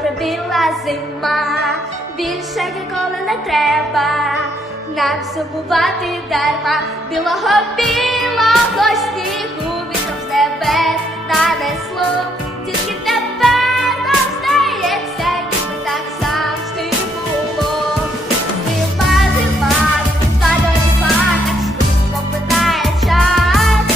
Пробігла, пробігла зима, більше ніколи не треба нам сумувати дарма.